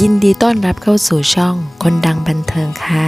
ยินดีต้อนรับเข้าสู่ช่องคนดังบันเทิงค่ะ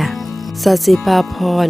สัสิภาพร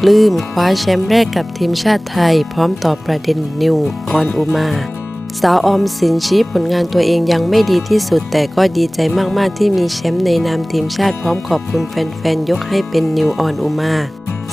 ปลื้มคว้าแชมป์แรกกับทีมชาติไทย พร้อมตอบประเด็นนิวออนอุมา สาวออมสินชี้ผลงานตัวเองยังไม่ดีที่สุด แต่ก็ดีใจมากๆที่มีแชมป์ในนามทีมชาติพร้อมขอบคุณแฟนๆ ยกให้เป็นนิวออนอุมา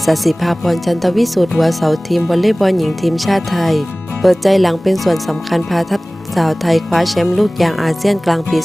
สัสิภาพรจันทวิสุทธิ์หัวเสาทีมวอลเลย์บอลหญิงทีมชาติไทย เปิดใจหลังเป็นส่วนสำคัญพาทัพ สาวไทยคว้าแชมป์ลูกยางอาเซียนกลางปี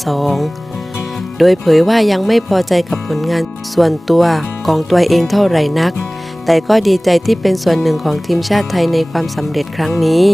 2022 โดยเผยว่ายังไม่พอใจกับผลงานส่วนตัวของตัวเองเท่าไหร่นัก แต่ก็ดีใจที่เป็นส่วนหนึ่งของทีมชาติไทยในความสำเร็จครั้งนี้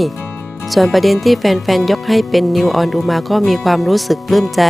ส่วนประเด็นที่แฟนๆ ยกให้เป็นนิวออนอุมาก็มีความรู้สึกปลื้มใจ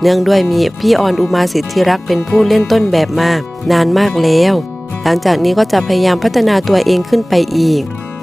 เนื่องด้วยมีพี่ออนอุมาสิทธิรักษ์เป็นผู้เล่นต้นแบบมานานมากแล้ว หลังจากนี้ก็จะพยายามพัฒนาตัวเองขึ้นไปอีก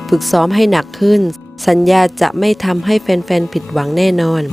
ฝึกซ้อมให้หนักขึ้น สัญญาจะไม่ทำให้แฟนๆ ผิดหวังแน่นอน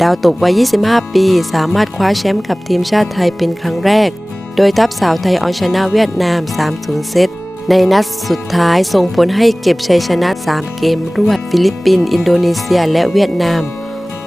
ดาวตกวัย 25 ปี สามารถคว้าแชมป์กับทีมชาติไทยเป็นครั้งแรก โดยทัพสาวไทยเอาชนะเวียดนาม 3-0 เซต ในนัดสุดท้ายส่งผลให้เก็บชัยชนะ 3 เกมรวด ฟิลิปปินส์ อินโดนีเซีย และเวียดนาม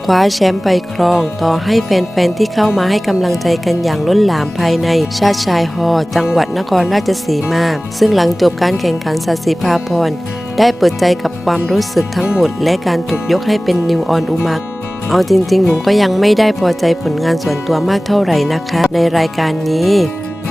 คว้าแชมป์ไปครอง ต่อให้แฟนๆ ที่เข้ามาให้กำลังใจกันอย่างล้นหลามภายใน ชาติชายฮอ จังหวัดนครราชสีมา ซึ่งหลังจบการแข่งขันสัสิภาพร ได้เปิดใจกับความรู้สึกทั้งหมด และการถูกยกให้เป็นนิวออนอุมาเอาจริงๆ หนูก็ยังไม่ได้พอใจผลงานส่วนตัวมากเท่าไหร่นะคะ ในรายการนี้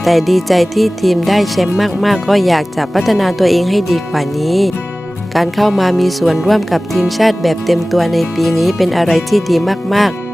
แต่ดีใจที่ทีมได้แชมป์มากๆ ก็อยากจะพัฒนาตัวเองให้ดีกว่านี้ การเข้ามามีส่วนร่วมกับทีมชาติแบบเต็มตัวในปีนี้เป็นอะไรที่ดีมากๆ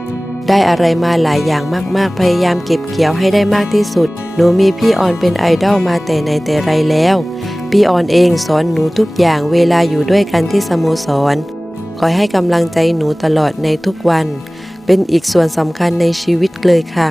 ได้อะไรมาหลายอย่างมากๆ พยายามเก็บเกี่ยวให้ได้มากที่สุด หนูมีพี่ออนเป็นไอดอลมาแต่ไหนแต่ไรแล้ว พี่ออนเองสอนหนูทุกอย่างเวลาอยู่ด้วยกันที่สโมสร คอยให้กำลังใจหนูตลอดในทุกวัน เป็นอีกส่วนสำคัญในชีวิตเลยค่ะ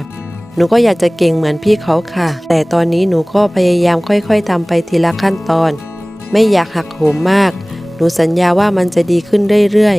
หนูก็อยากจะเก่งเหมือนพี่เขาค่ะ แต่ตอนนี้หนูก็พยายามค่อยๆทำไปทีละขั้นตอน ไม่อยากหักโหมมาก หนูสัญญาว่ามันจะดีขึ้นเรื่อย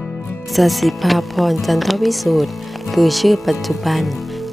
ๆสสิภาพรจันทวิสูตร คือชื่อปัจจุบัน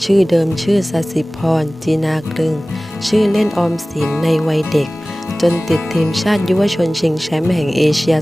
ชื่อเดิมชื่อสสิพร จีนากลึง ชื่อเล่นออมสินในวัยเด็ก จนติดทีมชาติยุวชนชิงแชมป์แห่งเอเชีย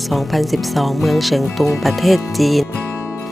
2012 เมืองเฉิงตุงประเทศจีน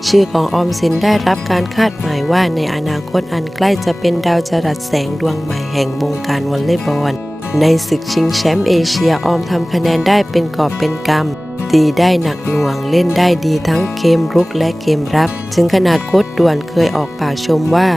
ชื่อของออมสินได้รับการคาดหมายว่าในอนาคตอันใกล้จะเป็นดาวจรัสแสงดวงใหม่แห่งวงการวอลเลย์บอลในศึกชิงแชมป์เอเชียออมทำคะแนนได้เป็นกอบเป็นกำ ตีได้หนักหน่วง เล่นได้ดีทั้งเกมรุกและเกมรับ ถึงขนาดโค้ดด่วนเคยออกปากชมว่า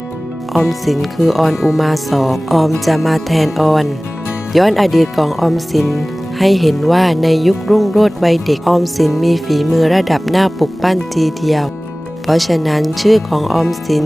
ออมสินคือออนอุมาสองออมจะมาแทนออน ย้อนอดีตของออมสินให้เห็นว่าในยุครุ่งโรจน์วัยเด็กออมสินมีฝีมือระดับหน้าปลุกปั้นทีเดียว เพราะฉะนั้นชื่อของออมสิน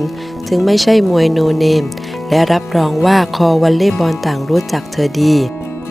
จึงไม่ใช่มวยโนเนม และรับรองว่าคอวอลเลย์บอลต่างรู้จักเธอดี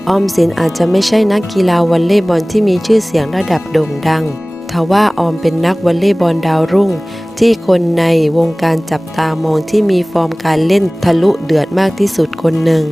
ออมสินอาจจะไม่ใช่นักกีฬาวอลเลย์บอลที่มีชื่อเสียงระดับโด่งดัง ทว่าออมเป็นนักวอลเลย์บอลดาวรุ่ง ที่คนในวงการจับตามองที่มีฟอร์มการเล่นทะลุเดือดมากที่สุดคนหนึ่ง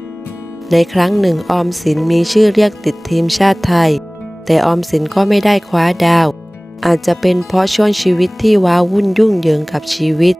ในครั้งหนึ่งออมสินมีชื่อเรียกติดทีมชาติไทย แต่ออมสินก็ไม่ได้คว้าดาว อาจจะเป็นเพราะช่วงชีวิตที่ว้าวุ่นยุ่งเหยิงกับชีวิต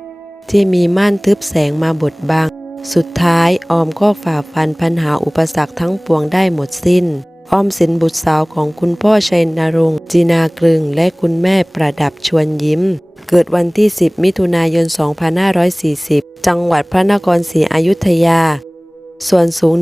ที่มีม่านทึบแสงมาบดบัง สุดท้ายออมก็ฝ่าฟันปัญหาอุปสรรคทั้งปวงได้หมดสิ้น ออมสินบุตรสาวของคุณพ่อชัยนรงค์จีนากลึง และคุณแม่ประดับชวนยิ้ม เกิดวันที่ 10 มิถุนายน 2540 จังหวัดพระนครศรีอยุธยา ส่วนสูง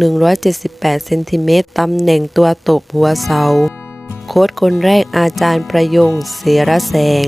178 เซนติเมตร ตำแหน่งตัวตกหัวเสา โค้ชคนแรกอาจารย์ประยงเสรแสง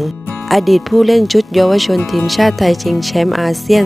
อดีตผู้เล่นชุดเยาวชนทีมชาติไทยชิงแชมป์อาเซียน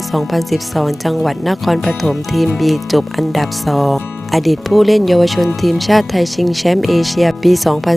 2012 จังหวัดนครปฐมทีมบีจบอันดับ 2 อดีตผู้เล่นเยาวชนทีมชาติไทยชิงแชมป์เอเชียปี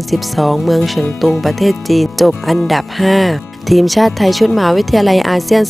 2012 เมืองเฉิงตุงประเทศจีนจบอันดับ 5 ทีมชาติไทยชุดมหาวิทยาลัยอาเซียน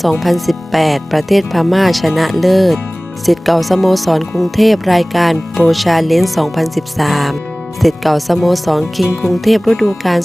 2018 ประเทศพม่าชนะเลิศสิทธิ์เก่าสโมสรกรุงเทพรายการโปรชาเลนส์2013 สิทธิ์เก่าสโมสรคิงกรุงเทพฤดูกาล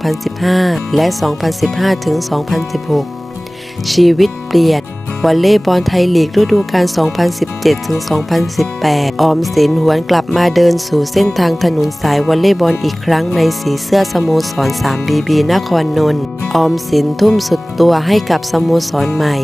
2014-2015 และ 2015-2016 ชีวิตเปลี่ยนวอลเลย์บอลไทยลีกฤดูกาล 2017-2018 ออมสินหวนกลับมาเดินสู่เส้นทางถนนสายวอลเลย์บอลอีกครั้งในสีเสื้อสโมสร 3BB นครนนท์ออมสินทุ่มสุดตัวให้กับสโมสรใหม่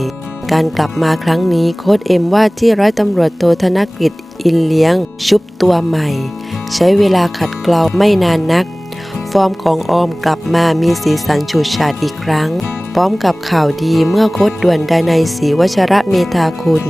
การกลับมาครั้งนี้โค้ดเอ็มว่าที่ร้อยตำรวจโทธนกฤษินเลี้ยง ชุบตัวใหม่ ใช้เวลาขัดเกลาไม่นานนัก ฟอร์มของออมกลับมามีสีสันฉูดฉาดอีกครั้งปร้อมกับข่าวดีเมื่อโค้ดด่วนดานายศรีวชระเมธาคุณ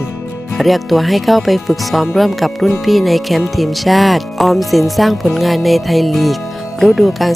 เรียกตัวให้เข้าไปฝึกซ้อมร่วมกับรุ่นพี่ในแคมป์ทีมชาติ ออมสินสร้างผลงานในไทยลีก ฤดูกาล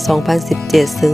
2017 ถึง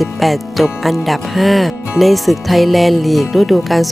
2018 จบอันดับ 5 ในศึกไทยแลนด์ลีกฤดูกาล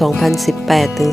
2018ถึง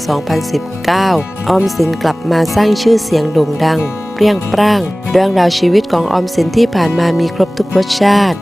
2019 ออมสินกลับมาสร้างชื่อเสียงโด่งดัง เปรี้ยงปร้าง เรื่องราวชีวิตของออมสินที่ผ่านมามีครบทุกรสชาติ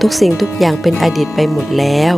ทุกสิ่งทุกอย่างเป็นอดีตไปหมดแล้ว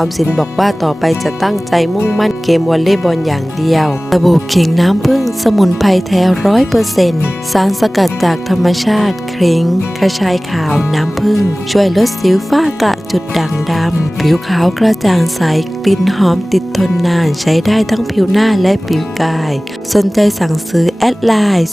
อมสินบอกว่าต่อไปจะตั้งใจมุ่งมั่นเกมวอลเลย์บอลอย่างเดียวสบู่ขิงน้ำผึ้งสมุนไพรแท้ร้อยเปอร์เซ็นต์สารสกัดจากธรรมชาติคริ้งกระชายขาวน้ำผึ้งช่วยลดสิวฝ้ากระจุดด่างดำผิวขาวกระจ่างใสกลิ่นหอมติดทนนานใช้ได้ทั้งผิวหน้าและผิวกาย สนใจสั่งซื้อแอดไลน์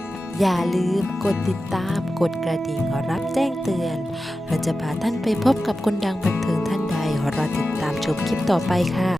0880930695 อย่าลืมกดติดตาม กดกระดิ่งรับแจ้งเตือน เราจะพาท่านไปพบกับคนดังบันเทิงท่านใดรอติดตามชมคลิปต่อไปค่ะ